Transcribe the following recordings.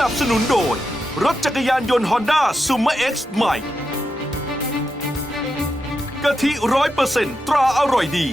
นับสนุนโดย รถจักรยานยนต์ Honda s u m m e r X ใหม่กะทิร้อยเปอร์เซ็นต์ตราอร่อยดี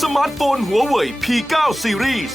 สมาร์ทโฟนหัวเว่ย P9 Series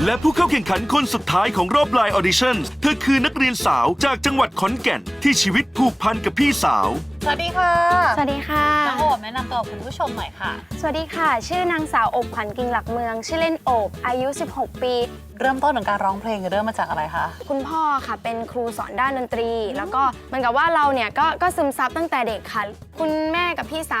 และผู้เข้าแข่งขันคนสุดท้ายของรอบไลน์ออดิชั่นเธอคือนักเรียนสาวจากจังหวัดขอนแก่นที่ชีวิตผูกพันกับพี่สาวสวัสดีค่ะสวัสดีค่ะ น้องโอบแนะนำตัวกับคุณผู้ชมหน่อยค่ะ สวัสดีค่ะ ชื่อนางสาวอบขวัญกิ่งหลักเมือง ชื่อเล่นโอบ อายุ 16 ปี เริ่มต้นของการร้องเพลงเริ่มมาจากอะไรคะ คุณพ่อค่ะเป็นครูสอนด้านดนตรี แล้วก็เหมือนกับว่าเราเนี่ยก็ก็ซึมซับตั้งแต่เด็กค่ะ คุณแม่กับพี่สา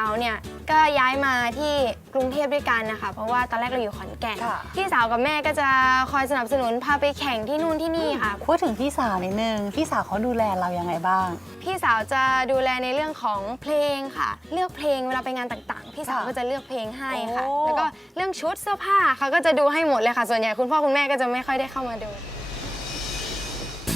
วเนี่ยก็ย้ายมาที่กรุงเทพด้วยกันนะคะ เพราะว่าตอนแรกเราอยู่ขอนแก่น ค่ะ พี่สาวกับแม่ก็จะคอยสนับสนุนพาไปแข่งที่นู่นที่นี่ค่ะ พูดถึงพี่สาวนิดนึง พี่สาวเขาดูแลเรายังไงบ้าง พี่สาวจะดูแลในเรื่องของเพลงค่ะ เลือกเพลงเวลาไปงานต่างๆ พี่สาวค่ะก็จะเลือกเพลงให้ค่ะ โอ้ แล้วก็เรื่องชุดเสื้อผ้าเขาก็จะดูให้หมดเลยค่ะ ส่วนใหญ่คุณพ่อคุณแม่ก็จะไม่ค่อยได้เข้ามาดู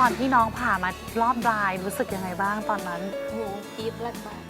ตอนที่น้องผ่ามารอบรายรู้สึกยังไงบ้างตอนนั้นโอ้โหจี๊ดแรกบ้าน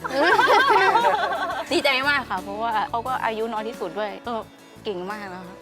ดีใจมากค่ะ เพราะว่าเขาก็อายุน้อยที่สุดด้วยก็เก่งมากแล้วค่ะ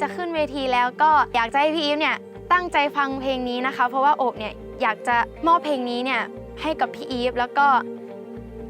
จะขึ้นเวทีแล้วก็อยากจะให้พี่อีฟเนี่ยตั้งใจฟังเพลงนี้นะคะ เพราะว่าโอบเนี่ยอยากจะมอบเพลงนี้เนี่ยให้กับพี่อีฟแล้วก็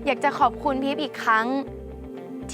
อยากจะขอบคุณพี่อีฟอีกครั้ง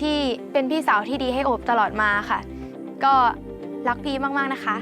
ที่เป็นพี่สาวที่ดีให้โอบตลอดมาค่ะ ก็รักพี่มากๆนะคะ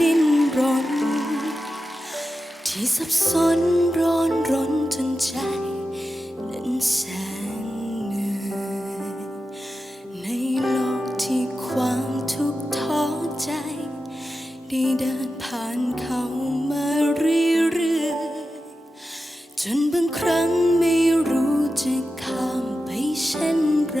นบางครั้งไม่รู้จะข้ามไปเช่นไร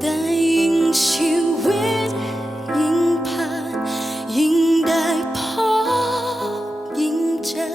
แต่ยิ่งชีวิตยิ่งผ่าน ยิ่งได้พบยิ่งเจอ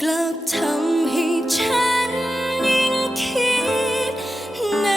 กลับทำให้ฉันยิ่งคิดใน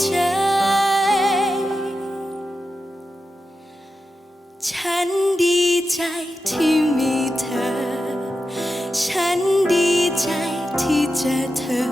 ใจ ฉันดีใจที่มี ใจที่เจอเธอ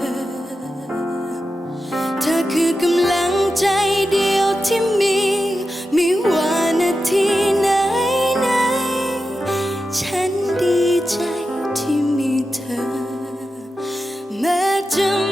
เธอคือกำลังใจเดียวที่มี มีว่านาทีไหนไหน ฉันดีใจที่มีเธอแม้จะ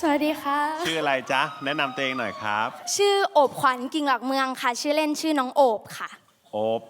สวัสดีค่ะ ชื่ออะไรจ๊ะ แนะนำตัวเองหน่อยครับ ชื่อโอบขวัญกิ่งหลักเมืองค่ะ ชื่อเล่นชื่อน้องโอบค่ะ โอบ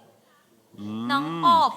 น้องอบ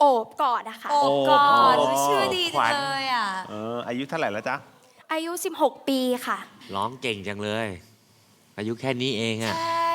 โอบกอดอะค่ะ โอบก่อนโอบชื่อดีขวัญเลยอะ เอออายุเท่าไหร่แล้วจ๊ะ อายุ 16 ปีค่ะ ร้องเก่งจังเลย อายุแค่นี้เองอะ ใช่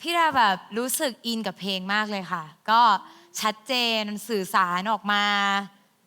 พี่ดาแบบรู้สึกอินกับเพลงมากเลยค่ะ ก็ชัดเจนสื่อสารออกมา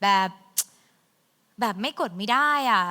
แบบ แบบไม่กดไม่ได้อะ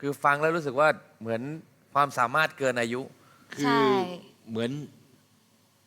คือฟังแล้วรู้สึกว่าเหมือนความสามารถเกินอายุ คืใช่ อเหมือน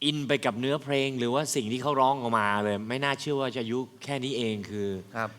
อินไปกับเนื้อเพลง หรือว่าสิ่งที่เขาร้องออกมาเลย ไม่น่าเชื่อว่าจะอายุแค่นี้เองคือ ครับ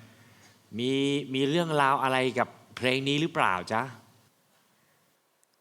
มีมีเรื่องราวอะไรกับเพลงนี้หรือเปล่าจ๊ะ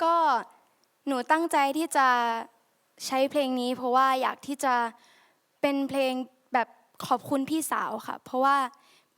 ก็หนูตั้งใจที่จะใช้เพลงนี้เพราะว่าอยากที่จะเป็นเพลงแบบขอบคุณพี่สาวค่ะ เพราะว่า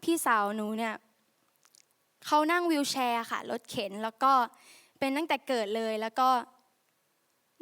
พี่สาวหนูเนี่ย เขานั่งวิวแชร์ค่ะรถเข็นแล้วก็เป็นตั้งแต่เกิดเลยแล้วก็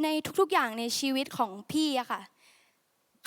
ในทุกๆอย่างในชีวิตของพี่อะค่ะ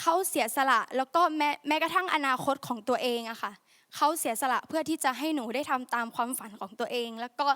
เขาเสียสละแล้วก็แม้แม้กระทั่งอนาคตของตัวเองอะค่ะเขาเสียสละเพื่อที่จะให้หนูได้ทำตามความฝันของตัวเอง แล้วก็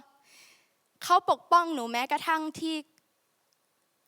เขาปกป้องหนูแม้กระทั่งที่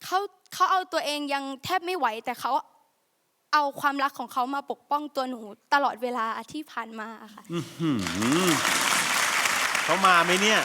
เขาเขาเอาตัวเองยังแทบไม่ไหว แต่เขาเอาความรักของเขามาปกป้องตัวหนูตลอดเวลาที่ผ่านมาค่ะ เขามาไหมเนี่ย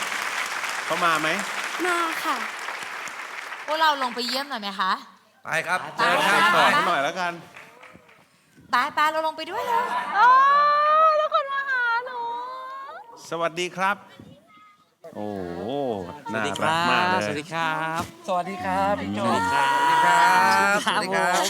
เขามาไหมมาค่ะ พวกเราลงไปเยี่ยมหน่อยไหมคะ ไปครับไปเจอครับไปหน่อยขอหน่อยแล้วกันไปไปเราลงไปด้วยเลยสวัสดีครับ โอ้โหสวัน่าสดีครัรักมากบเลยสวัสดีครับ สวัสดีครับพี่โจสวัสดีครับสวัสดีครับ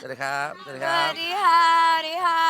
สวัสดีครับสวัสดีสครับวัสดีค่ะสวัสดีค่ะ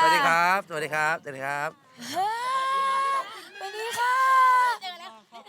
สวัสดีครับสวัสดีครับสวัสดีครับ สวัสดีค่ะ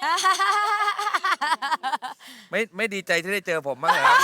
ไม่ไม่ดีใจที่ได้เจอผมบ้างเหรอครับ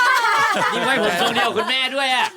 นี่ไม่ผมทรงเดียวกับคุณแม่ด้วยอะ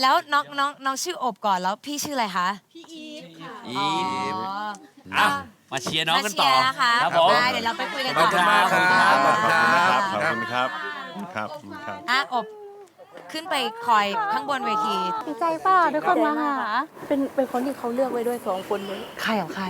แล้วน้องน้องน้องชื่ออบก่อนแล้วพี่ชื่ออะไรคะอีอ๋อ อะ มาเชียร์น้องกันต่อมาเชียร์นะคะ ครับผม ได้เดี๋ยวเราไปคุยกันต่อขอบคุณมากครับ ขอบคุณครับขขออบบคุคุณณคครัรับบครับ ครับ อะอบ ขึ้นไปคอยข้างบนเวที ดีใจเปล่าทุกคนมาหาเป็นเป็นคนที่เขาเลือกไว้ด้วยสองคนเลยใครของใคร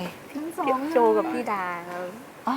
โจกับพี่ดาครับ อ๋อ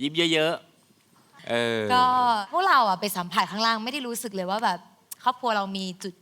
ยิ้มเยอะๆ เออ ก็พวกเราอะไปสัมผัสข้างล่างไม่ได้รู้สึกเลยว่าแบบครอบครัวเรามีจุด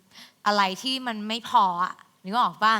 อะไรที่มันไม่พออะนึกออกป่ะ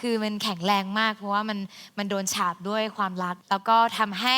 คือมันแข็งแรงมาก เพราะว่ามันมันโดนฉาบด้วยความรัก แล้วก็ทำให้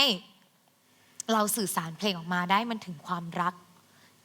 เราสื่อสารเพลงออกมาได้มันถึงความรัก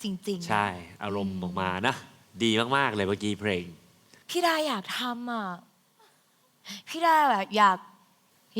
จริง ๆ ใช่ อารมณ์ออกมานะ ดีมาก ๆ เลยเมื่อกี้เพลง พี่ดาอยากทำอะ พี่ดาแบบอยาก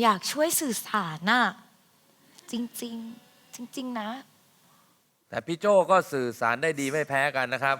อยากช่วยสื่อสารน่ะ จริง ๆ จริง ๆ นะ แต่พี่โจก็สื่อสารได้ดีไม่แพ้กันนะครับ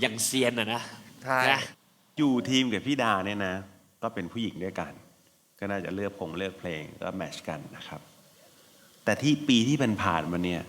อย่างเซียนอะนะใช่ นะอยู่ทีมกับพี่ดาเนี่ยนะ ก็เป็นผู้หญิงด้วยกัน ก็น่าจะเลือกพงเลือกเพลงก็แมทชกันนะครับ แต่ที่ปีที่เป็นผ่านๆมาเนี่ย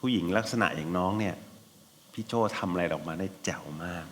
ผู้หญิงลักษณะอย่างน้องเนี่ย พี่โจทำอะไรออกมาได้แจ๋วมาก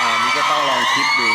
อันนี้ก็ต้องลองคิดดู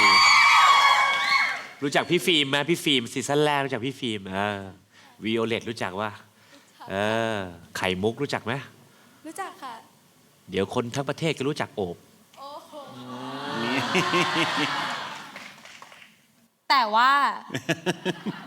รู้จักพี่ฟิล์มไหมพี่ฟิล์มซีซั่นแรกรู้จักพี่ฟิล์มเออวิโอเลตรู้จักว่าเออ ไข่มุกรู้จักไหมรู้จักค่ะ เดี๋ยวคนทั้งประเทศก็รู้จักโอบ แต่ว่า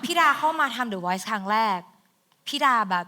พี่ดาเข้ามาทำ The Voice ครั้งแรก พี่ดาแบบ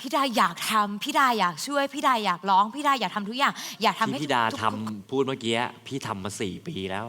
พี่ดาอยากทำพี่ดาอยากช่วย พี่ดาอยากร้อง พี่ดาอยากทำทุกอย่าง อยากทำที่ให้พี่ดาทุกทำพูดเมื่อกี้พี่ทำมาสี่ปีแล้ว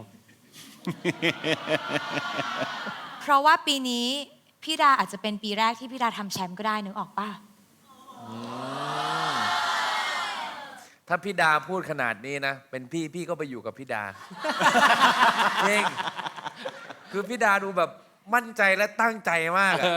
เพราะว่าปีนี้พี่ดาอาจจะเป็นปีแรกที่พี่ดาทำแชมป์ก็ได้นึกออกป่ะ ถ้าพี่ดาพูดขนาดนี้นะ เป็นพี่พี่ก็ไปอยู่กับพี่ดา จริง คือพี่ดาดูแบบมั่นใจและตั้งใจมากอะ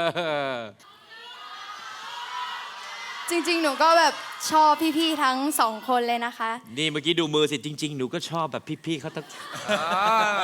จริง ๆ หนูก็แบบชอบพี่ๆทั้งสองคนเลยนะคะ นี่เมื่อกี้ดูมือสิจริง ๆ หนูก็ชอบแบบพี่ๆเขาตั้งอ๋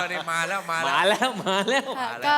อนี่มาแล้วมามาแล้ว แล้วมาแล้ว ค่ะก็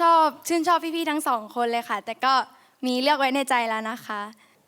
ชอบชื่นชอบพี่ๆทั้งสองคนเลยค่ะ แต่ก็มีเลือกไว้ในใจแล้วนะคะ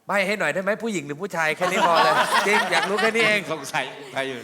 ใบให้หน่อยได้ไหมผู้หญิงหรือผู้ชายแค่นี้พอเลยจริงอยากรู้แค่นี้เอง สงสัยใครอยู่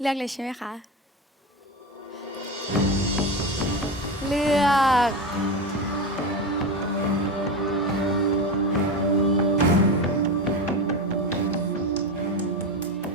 เลือกเลยใช่ไหมคะ เลือก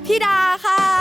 พี่ดาค่ะ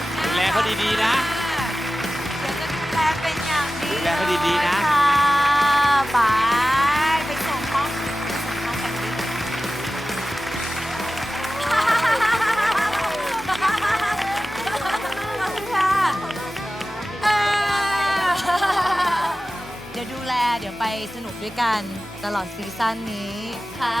เดี๋ยวไปสนุกด้วยกันตลอดซีซั่นนี้ค่ะ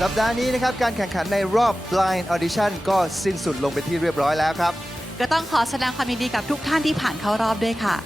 สัปดาห์นี้นะครับ การแข่งขันในรอบ Blind Audition ก็สิ้นสุดลงไปที่เรียบร้อยแล้วครับ ก็ต้องขอแสดงความยินดีกับทุกท่านที่ผ่านเข้ารอบด้วยค่ะ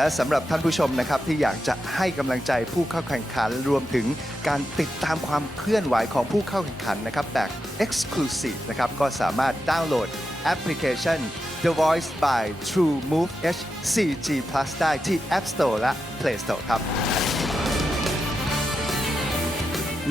และสำหรับท่านผู้ชมนะครับที่อยากจะให้กำลังใจผู้เข้าแข่งขันรวมถึงการติดตามความเคลื่อนไหวของผู้เข้าแข่งขันนะครับแบบ Exclusive นะครับก็สามารถดาวน์โหลดแอปพลิเคชัน The Voice by True Move H 4G Plus ได้ที่ App Store และ Play Store ครับ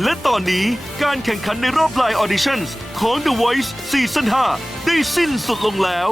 และตอนนี้การแข่งขันในรอบ Line Auditions ของ The Voice ซีซั่น5ได้สิ้นสุดลงแล้ว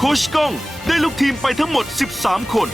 โคชก้องได้ลูกทีมไปทั้งหมด 13 คน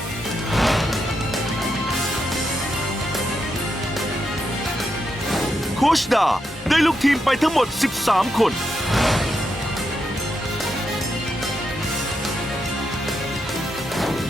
โคชดาได้ลูกทีมไปทั้งหมด 13 คน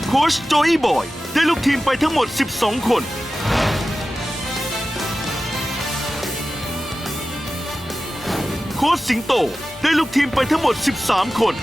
โคชโจอี้บอยได้ลูกทีมไปทั้งหมด 12 คน โค้ชสิงโตได้ลูกทีมไปทั้งหมด 13 คน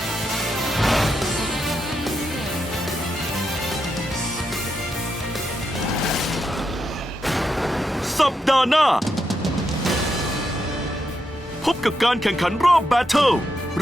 สัปดาห์หน้า พบกับการแข่งขันรอบแบทเทิล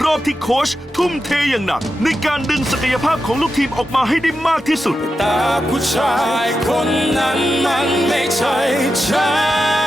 รอบที่โค้ชทุ่มเทอย่างหนัก ในการดึงศักยภาพของลูกทีมออกมาให้ได้มากที่สุด ตาผู้ชายคนนั้นมันไม่ใช่ฉัน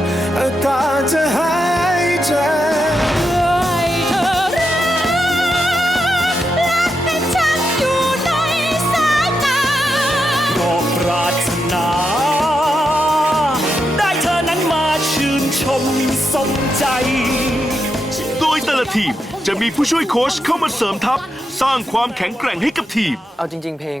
ทีม จะมีผู้ช่วยโค้ชเข้ามาเสริมทัพ สร้างความแข็งแกร่งให้กับทีม เอาจริง ๆ เพลง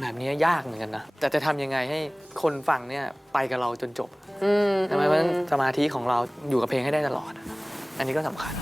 แบบนี้ยากเหมือนกันนะ แต่จะทำยังไงให้คนฟังเนี่ยไปกับเราจนจบทำไมเพราะฉะนั้นสมาธิของเราอยู่กับเพลงให้ได้ตลอด อันนี้ก็สำคัญ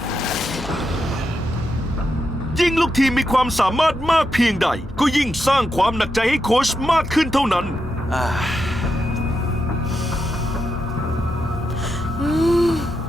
ยิ่งลูกทีมมีความสามารถมากเพียงใด ก็ยิ่งสร้างความหนักใจให้โค้ชมากขึ้นเท่านั้น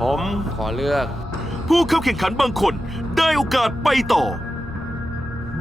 ผมขอเลือก ผู้เข้าแข่งขันบางคนได้โอกาสไปต่อ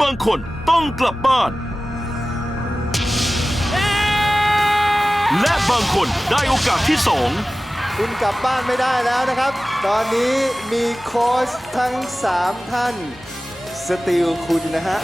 บางคนต้องกลับบ้าน และบางคนได้โอกาสที่สองคุณกลับบ้านไม่ได้แล้วนะครับ ตอนนี้มีโค้ชทั้ง 3 ท่าน สติลคุณนะฮะ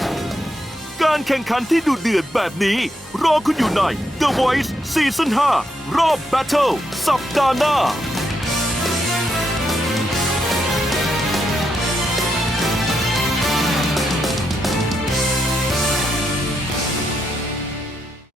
การแข่งขันที่ดุเดือดแบบนี้ รอคุณอยู่ใน The Voice ซีซั่น5รอบ Battle สัปดาห์หน้า